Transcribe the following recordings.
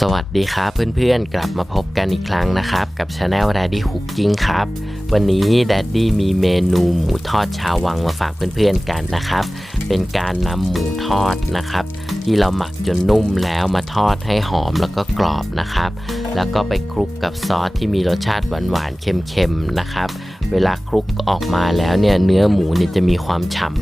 สวัสดีครับเพื่อนๆ กลับมาพบกันอีกครั้งนะครับ กับช anel Daddy Cooking ครับ วันนี้ Daddy มีเมนูหมูทอดชาววังมาฝากเพื่อนๆกันนะครับ เป็นการนำหมูทอดนะครับ ที่เราหมักจนนุ่มแล้วมาทอดให้หอมแล้วก็กรอบนะครับ แล้วก็ไปคลุกกับซอสที่มีรสชาติหวานๆเค็มๆนะครับ เวลาคลุกออกมาแล้วเนี่ยเนื้อหมูเนี่ยจะมีความฉ่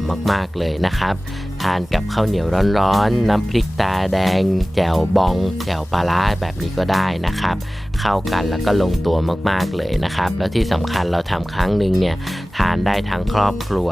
ำมากๆเลยนะครับ ทานกับข้าวเหนียวร้อนๆ น้ำพริกตาแดง แจ่วบอง แจ่วปลาร้าแบบนี้ก็ได้นะครับ เข้ากันแล้วก็ลงตัวมากๆเลยนะครับ แล้วที่สำคัญเราทำครั้งหนึ่งเนี่ยทานได้ทั้งครอบครัว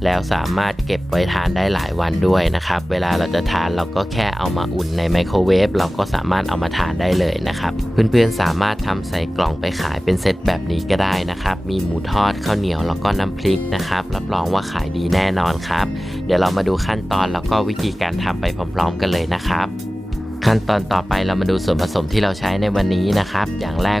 แล้วสามารถเก็บไว้ทานได้หลายวันด้วยนะครับ เวลาเราจะทานเราก็แค่เอามาอุ่นในไมโครเวฟเราก็สามารถเอามาทานได้เลยนะครับ เพื่อนๆสามารถทำใส่กล่องไปขายเป็นเซตแบบนี้ก็ได้นะครับ มีหมูทอดข้าวเหนียวแล้วก็น้ำพริกนะครับรับรองว่าขายดีแน่นอนครับ เดี๋ยวเรามาดูขั้นตอนแล้วก็วิธีการทำไปพร้อม ๆ กันเลยนะครับ ขั้นตอนต่อไปเรามาดูส่วนผสมที่เราใช้ในวันนี้นะครับ อย่างแรก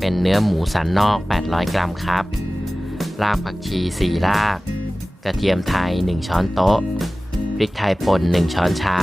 เป็นเนื้อหมูสันนอก 800 กรัมครับ รากผักชี 4 ราก กระเทียมไทย 1 ช้อนโต๊ะ พริกไทยป่น 1 ช้อนชา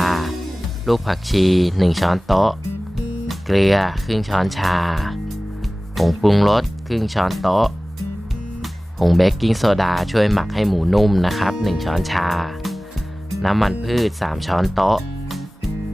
ลูกผักชี 1 ช้อนโต๊ะ เกลือครึ่งช้อนชา ผงปรุงรสครึ่งช้อนโต๊ะ ผงเบกกิ้งโซดาช่วยหมักให้หมูนุ่มนะครับ 1 ช้อนชา น้ำมันพืช 3 ช้อนโต๊ะ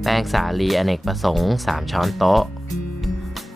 แป้งสาลีอเนกประสงค์ 3 ช้อนโต๊ะ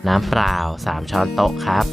น้ำเปล่า 3 ช้อนโต๊ะครับ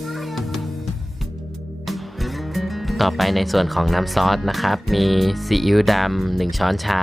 ต่อไปในส่วนของน้ำซอสนะครับ มีซีอิ๊วดำ1ช้อนชา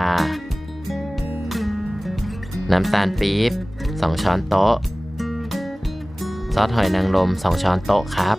น้ำตาลปี๊บ2 ช้อนโต๊ะ ซอสหอยนางรม2 ช้อนโต๊ะครับ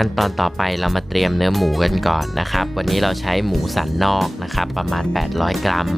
ขั้นตอนต่อไปเรามาเตรียมเนื้อหมูกันก่อนนะครับ วันนี้เราใช้หมูสันนอกนะครับ ประมาณ 800 กรัม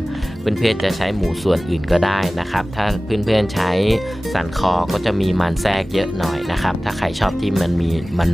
เพื่อนๆจะใช้หมูส่วนอื่นก็ได้นะครับ ถ้าเพื่อนๆใช้สันคอก็จะมีมันแทรกเยอะหน่อยนะครับ ถ้าใครชอบที่มันมี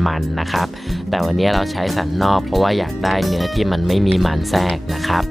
มันๆนะครับ แต่วันนี้เราใช้สันนอก เพราะว่าอยากได้เนื้อที่มันไม่มีมันแทรกนะครับ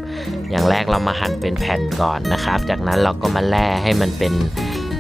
อย่างแรกเรามาหั่นเป็นแผ่นก่อนนะครับ จากนั้นเราก็มาแล่ให้มันเป็น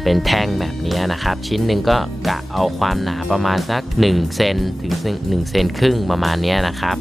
เป็นแท่งแบบนี้นะครับ ชิ้นหนึ่งก็กะเอาความหนาประมาณสัก1เซนถึง1เซนครึ่งประมาณนี้นะครับ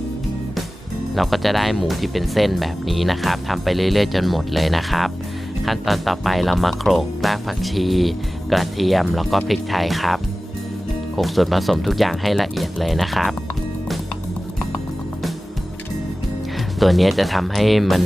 เราก็จะได้หมูที่เป็นเส้นแบบนี้นะครับทำไปเรื่อยๆ จนหมดเลยนะครับ ขั้นตอนต่อไปเรามาโขลกรากผักชี กระเทียมแล้วก็พริกไทยครับโขลกส่วนผสมทุกอย่างให้ละเอียดเลยนะครับ ตัวนี้จะทำให้มัน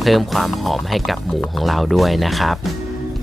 เพิ่มความหอมให้กับหมูของเราด้วยนะครับ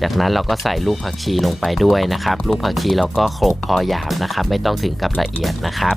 จากนั้นเราก็ใส่ลูกผักชีลงไปด้วยนะครับ ลูกผักชีเราก็โขลกพอหยาบนะครับ ไม่ต้องถึงกับละเอียดนะครับ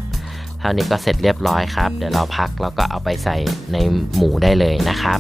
เท่านี้ก็เสร็จเรียบร้อยครับ เดี๋ยวเราพักแล้วก็เอาไปใส่ในหมูได้เลยนะครับ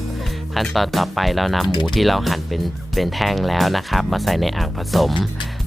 ขั้นตอนต่อไปเรานำหมูที่เราหั่นเป็นเป็นแท่งแล้วนะครับ มาใส่ในอ่างผสม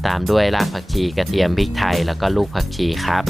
ตามด้วยรากผักชีกระเทียมพริกไทยแล้วก็ลูกผักชีครับ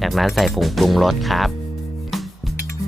จากนั้นใส่ผงปรุงรสครับ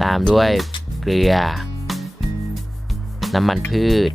ตามด้วยเกลือ น้ำมันพืช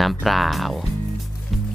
น้ำเปล่า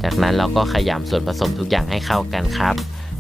จากนั้นเราก็ขยำส่วนผสมทุกอย่างให้เข้ากันครับ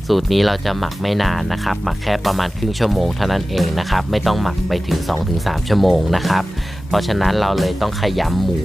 สูตรนี้เราจะหมักไม่นานนะครับ หมักแค่ประมาณครึ่งชั่วโมงเท่านั้นเองนะครับ ไม่ต้องหมักไปถึง 2-3 ชั่วโมงนะครับ เพราะฉะนั้นเราเลยต้องขยำหมู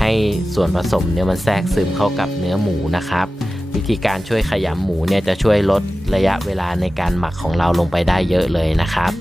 ให้ส่วนผสมเนี่ยมันแทรกซึมเข้ากับเนื้อหมูนะครับ วิธีการช่วยขยำหมูเนี่ยจะช่วยลดระยะเวลาในการหมักของเราลงไปได้เยอะเลยนะครับ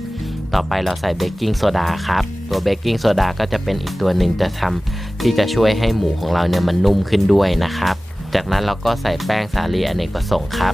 ต่อไปเราใส่เบกกิ้งโซดาครับ ตัวเบกกิ้งโซดาก็จะเป็นอีกตัวหนึ่งจะทำที่จะช่วยให้หมูของเราเนี่ยมันนุ่มขึ้นด้วยนะครับ จากนั้นเราก็ใส่แป้งสาลีอเนกประสงค์ครับ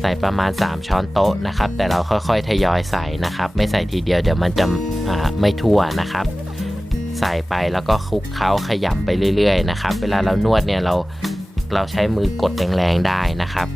ใส่ประมาณ 3 ช้อนโต๊ะนะครับ แต่เราค่อยๆทยอยใส่นะครับ ไม่ใส่ทีเดียวเดี๋ยวมันจะไม่ทั่วนะครับ ใส่ไปแล้วก็คลุกเคล้าขยำไปเรื่อยๆนะครับ เวลาเรานวดเนี่ยเราเราใช้มือกดแรงๆได้นะครับ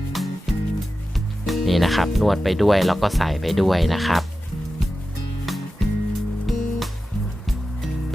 นี่นะครับนวดไปด้วยแล้วก็ใส่ไปด้วยนะครับ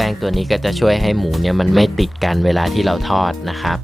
งตัวนี้ก็จะช่วยให้หมูเนี่ยมันไม่ติดกันเวลาที่เราทอดนะครับ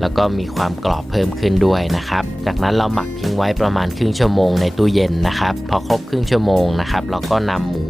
แล้วก็มีความกรอบเพิ่มขึ้นด้วยนะครับ จากนั้นเราหมักทิ้งไว้ประมาณครึ่งชั่วโมงในตู้เย็นนะครับ พอครบครึ่งชั่วโมงนะครับ เราก็นำหมู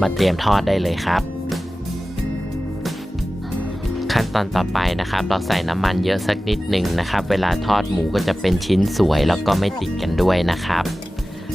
มาเตรียมทอดได้เลยครับขั้นตอนต่อไปนะครับ เราใส่น้ำมันเยอะสักนิดหนึ่งนะครับ เวลาทอดหมูก็จะเป็นชิ้นสวยแล้วก็ไม่ติดกันด้วยนะครับ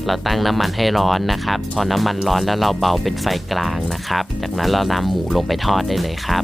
เราตั้งน้ำมันให้ร้อนนะครับ พอน้ำมันร้อนแล้วเราเบาเป็นไฟกลางนะครับ จากนั้นเรานำหมูลงไปทอดได้เลยครับ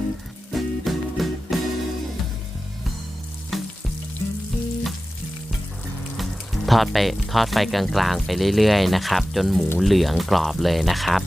ทอดไปทอดไฟกลางๆไปเรื่อยๆนะครับ จนหมูเหลืองกรอบเลยนะครับ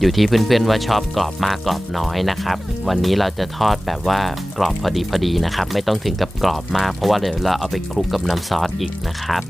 อยู่ที่เพื่อนๆว่าชอบกรอบมากกรอบน้อยนะครับ วันนี้เราจะทอดแบบว่ากรอบพอดีพอดีนะครับ ไม่ต้องถึงกับกรอบมาก เพราะว่าเดี๋ยวเราเอาไปคลุกกับน้ำซอสอีกนะครับ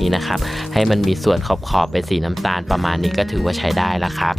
นี่นะครับ ให้มันมีส่วนขอบๆเป็นสีน้ำตาลประมาณนี้ก็ถือว่าใช้ได้แล้วครับ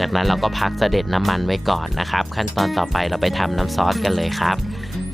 จากนั้นเราก็พักเสด็จน้ำมันไว้ก่อนนะครับ ขั้นตอนต่อไปเราไปทำน้ำซอสกันเลยครับ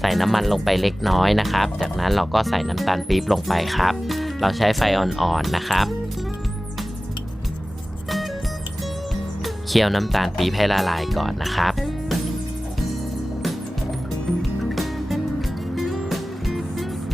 ใส่น้ำมันลงไปเล็กน้อยนะครับ จากนั้นเราก็ใส่น้ำตาลปี๊บลงไปครับ เราใช้ไฟอ่อนๆนะครับเคี่ยวน้ำตาลปี๊บให้ละลายก่อนนะครับ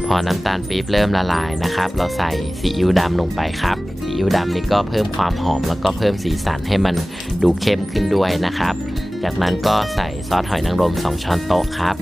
พอน้ำตาลปี๊บเริ่มละลายนะครับ เราใส่ซีอิ๊วดำลงไปครับซีอิ๊วดำนี่ก็เพิ่มความหอมแล้วก็เพิ่มสีสันให้มันดูเข้มขึ้นด้วยนะครับ จากนั้นก็ใส่ซอสหอยนางรม 2 ช้อนโต๊ะครับ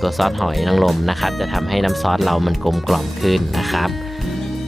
ตัวซอสหอยนางรมนะครับ จะทำให้น้ำซอสเรามันกลมกล่อมขึ้นนะครับ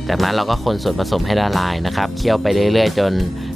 จากนั้นเราก็คนส่วนผสมให้ละลายนะครับ เคี่ยวไปเรื่อยๆ จน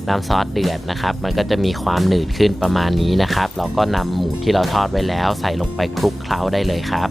น้ำซอสเดือดนะครับ มันก็จะมีความหนืดขึ้นประมาณนี้นะครับ เราก็นำหมูที่เราทอดไว้แล้ว ใส่ลงไปคลุกเคล้าได้เลยครับ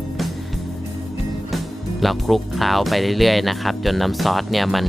เราคลุกเคล้าไปเรื่อยๆนะครับ จนน้ำซอสเนี่ยมัน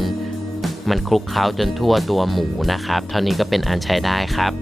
มันคลุกเคล้าจนทั่วตัวหมูนะครับ เท่านี้ก็เป็นอันใช้ได้ครับ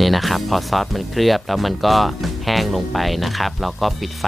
นี่นะครับ พอซอสมันเคลือบแล้วมันก็แห้งลงไปนะครับ เราก็ปิดไฟ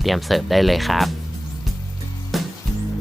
เตรียมเสิร์ฟได้เลยครับ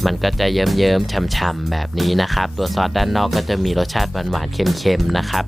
มันก็จะเยิ้มๆฉ่ำๆแบบนี้นะครับ ตัวซอสด้านนอกก็จะมีรสชาติหวานๆเค็มๆนะครับ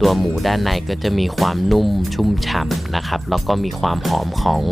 ตัวหมูด้านในก็จะมีความนุ่มชุ่มฉ่ำนะครับแล้วก็มีความหอมของ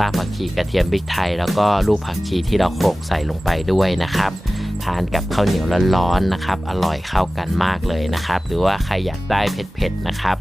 รากผักชีกระเทียมพริกไทย แล้วก็ลูกผักชีที่เราโขลกใส่ลงไปด้วยนะครับ ทานกับข้าวเหนียวร้อนๆนะครับอร่อยเข้ากันมากเลยนะครับ หรือว่าใครอยากได้เผ็ดๆนะครับ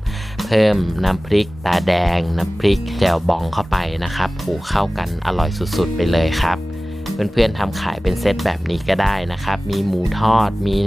เพิ่มน้ำพริกตาแดง น้ำพริกแจ่วบองเข้าไปนะครับผูเข้ากันอร่อยสุดๆ ไปเลยครับ เพื่อนๆทำขายเป็นเซตแบบนี้ก็ได้นะครับ มีหมูทอด มี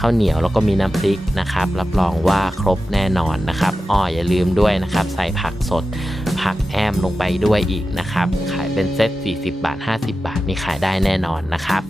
ข้าวเหนียวแล้วก็มีน้ำพริกนะครับ รับรองว่าครบแน่นอนนะครับอ้ออย่าลืมด้วยนะครับ ใส่ผักสด ผักแอมลงไปด้วยอีกนะครับ ขายเป็นเซต 40 บาท 50 บาทนี่ขายได้แน่นอนนะครับ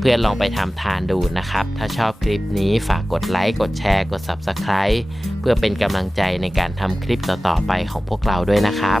เพื่อนๆลองไปทำทานดูนะครับ ถ้าชอบคลิปนี้ฝากกดไลค์ กดแชร์ กด Subscribe เพื่อเป็นกำลังใจในการทำคลิปต่อๆไปของพวกเราด้วยนะครับ